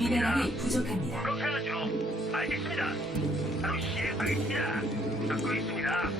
미네랄이 부족합니다. 그렇게 하죠. 알겠습니다. 바로 시행하겠습니다. 듣고 있습니다.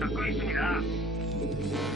듣고 있습니다.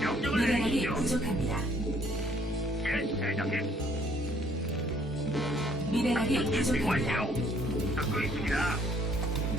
명령을 미네랄이 내리시죠. 부족합니다. 예, 대장님. 미네랄이 준비 부족합니다. 완료. 듣고 있습니다.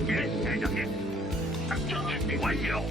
예, 대장님. 작전 준비 완료.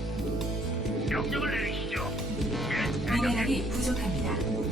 명령을 내리시죠. 예, 대장님. 미네랄이 부족합니다.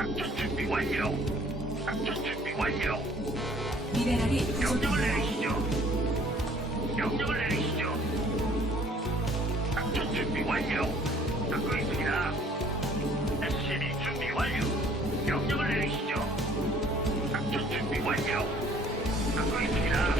작전 준비 완료. 작전 준비 완료. 미네랄이 명령을 부족합니다. 내리시죠. 명령을 내리시죠. 작전 준비 완료. 듣고 있습니다. SCB 준비 완료. 명령을 내리시죠. 작전 준비 완료. 듣고 있습니다.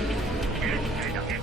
예, 대장님.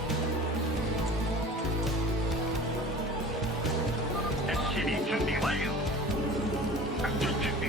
SCB 준비 완료.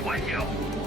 완료.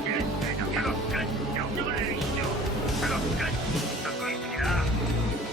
예, 대장님. 작업 끝. 명령을 내리시죠. 작업 끝. 듣고 있습니다.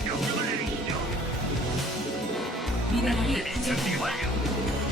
명령을 내리시죠. 미네랄이 SCB 준비 부족합니다. 완료.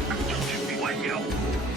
작전 준비 완료.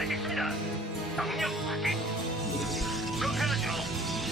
알겠습니다. 명령 확인. 그렇게 하죠.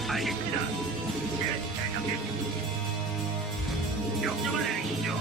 알겠습니다. 예, 대장님. 명령을 내리시죠.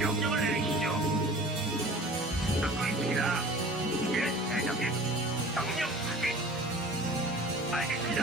명령을 내리시죠. 듣고 있습니다. 예, 대장님. 명령 확인. 알겠습니다.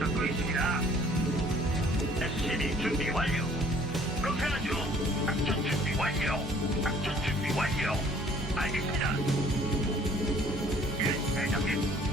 듣고 있습니다. SCB 준비 완료. 하죠. 작전 준비 완료. 작전 준비 완료. 알겠습니다. 예, 대장님.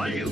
완료.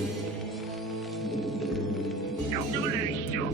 명령을 내리시죠.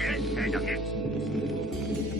예, 대장님.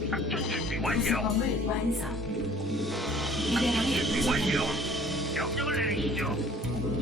작전 준비 완료. 구성범을 완성. 미네랄이 준비 완료. 부족합니다. 명령을 내리시죠.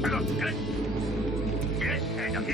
작업 끝. 예, 대장님.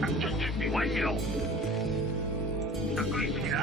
작전 준비 완료. 듣고 있습니다.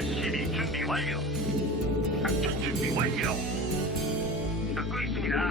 SCB 준비 완료. 작전 준비 완료.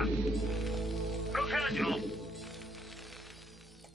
있습니다. 그렇게 하죠.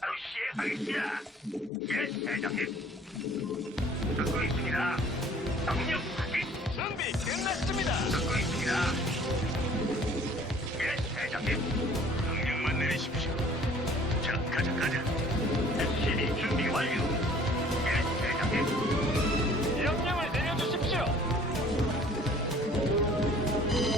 바로 시행하겠습니다. 예, 대장님. 듣고 있습니다. 명령 확인. 준비 끝났습니다. 듣고 있습니다. 예, 대장님. 명령만 내리십시오. 자, 가자, 가자. SCB 준비 완료.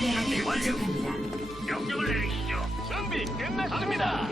미네랄이 준비 완료. 부족합니다. 명령을 내리시죠. 준비 끝났습니다.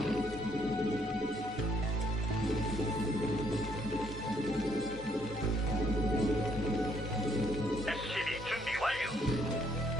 SCB 준비 완료.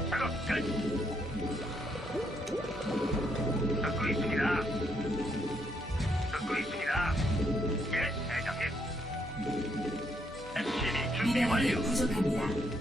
작업 끝. 듣고 있습니다. 듣고 있습니다. 예, 대장님. SCB 준비 미네랄이 완료. 부족합니다.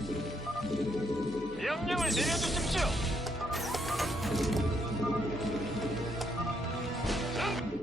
명령을 내려주십시오.